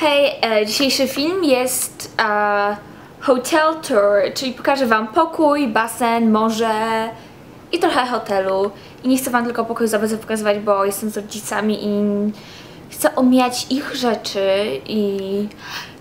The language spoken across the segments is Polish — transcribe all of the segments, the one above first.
Hej, e, dzisiejszy film jest e, hotel tour, czyli pokażę Wam pokój, basen, morze i trochę hotelu. I nie chcę Wam tylko pokoju za bardzo pokazywać, bo jestem z rodzicami i chcę omijać ich rzeczy i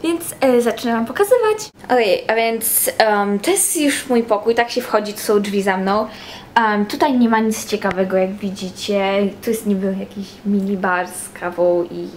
więc e, zacznę Wam pokazywać. Okej, a więc em, to jest już mój pokój, tak się wchodzi, tu są drzwi za mną. Em, tutaj nie ma nic ciekawego, jak widzicie. Tu jest niby jakiś mini bar z kawą i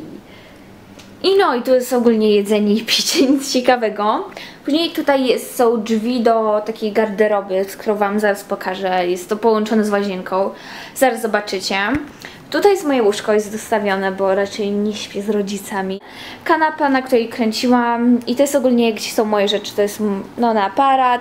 i no, i tu jest ogólnie jedzenie i picie, nic ciekawego. Później tutaj jest, są drzwi do takiej garderoby, którą Wam zaraz pokażę. Jest to połączone z łazienką. Zaraz zobaczycie. Tutaj jest moje łóżko, jest dostawione, bo raczej nie śpię z rodzicami. Kanapa, na której kręciłam i to jest ogólnie, gdzie są moje rzeczy. To jest no, na aparat,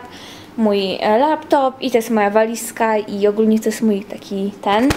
mój e, laptop i to jest moja walizka i ogólnie to jest mój taki ten.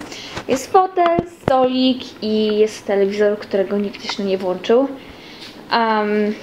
Jest fotel, stolik i jest telewizor, którego nikt jeszcze nie włączył. Um,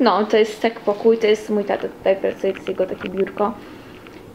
no, to jest tak pokój, to jest mój tata tutaj pracuje, to jest jego takie biurko.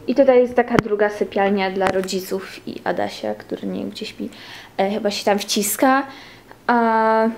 I tutaj jest taka druga sypialnia dla rodziców i Adasia, który nie wiem gdzie śpi, e, chyba się tam wciska. A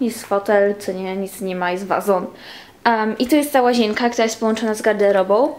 jest fotel, co nie, nic nie ma, jest wazon. Um, I tu jest ta łazienka, która jest połączona z garderobą.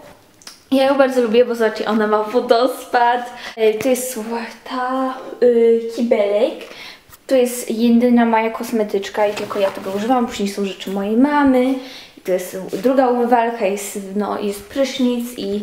Ja ją bardzo lubię, bo zobaczcie, ona ma wodospad. E, To jest ta y, kibelek. To jest jedyna moja kosmetyczka i tylko ja tego używam. Później są rzeczy mojej mamy. To jest druga umywalka, jest, no, jest prysznic i,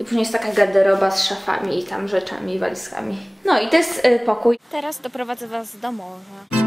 i później jest taka garderoba z szafami i tam rzeczami walizkami. No i to jest y, pokój. Teraz doprowadzę Was do morza.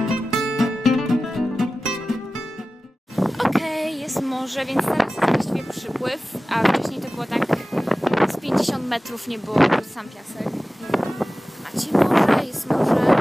Morze, więc teraz jest właściwie przypływ, a wcześniej to było tak z 50 metrów nie było, był sam piasek. Macie morze, jest morze.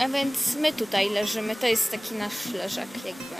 A więc my tutaj leżymy, to jest taki nasz leżak jakby.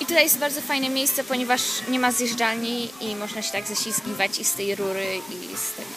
I tutaj jest bardzo fajne miejsce, ponieważ nie ma zjeżdżalni i można się tak ześlizgiwać i z tej rury i z tego.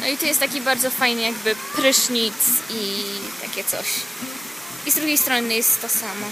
No i tu jest taki bardzo fajny jakby prysznic i takie coś. I z drugiej strony jest to samo.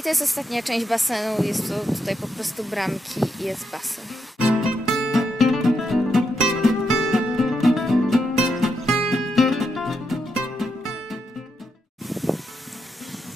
I to jest ostatnia część basenu. Jest to tutaj po prostu bramki i jest basen.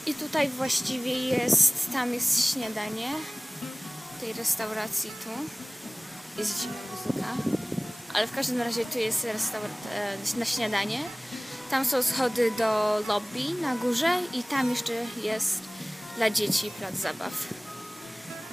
I tutaj właściwie jest, tam jest śniadanie tej restauracji tu. Jest dziwna muzyka. Ale w każdym razie tu jest restauracja na śniadanie. Tam są schody do lobby na górze i tam jeszcze jest dla dzieci plac zabaw.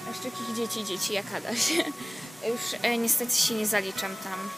A takich dzieci, dzieci jak Adaś. Już e, niestety się nie zaliczam tam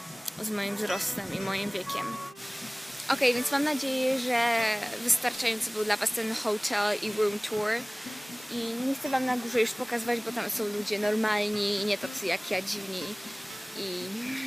z moim wzrostem i moim wiekiem. Ok, więc mam nadzieję, że wystarczający był dla Was ten hotel i room tour. I nie chcę Wam na górze już pokazywać, bo tam są ludzie normalni i nie tacy jak ja, dziwni. I...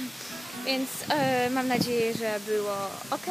Więc e, mam nadzieję, że było ok.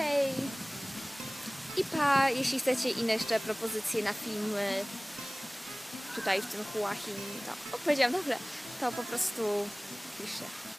I pa, jeśli chcecie inne jeszcze propozycje na filmy tutaj w tym Huahim, to odpowiedziałam dobrze, to po prostu piszcie.